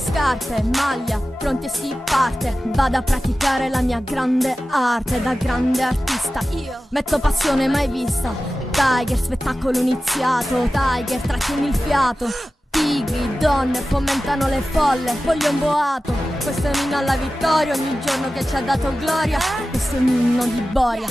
scarpe, maglia, pronti e si parte. Vado a praticare la mia grande arte, da grande artista. Io metto passione mai vista. Tiger, spettacolo iniziato. Tiger, trattieni il fiato. Tigri, donne fomentano le folle. Voglio un boato. Questo è un inno alla vittoria. Ogni giorno che ci ha dato gloria. Questo è un inno di Boria.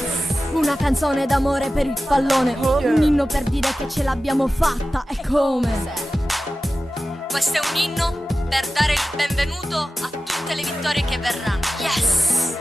Una canzone d'amore per il pallone. Un inno per dire che ce l'abbiamo fatta. E come? Questo è un inno per dare il benvenuto a tutte le vittorie che verranno. Yes!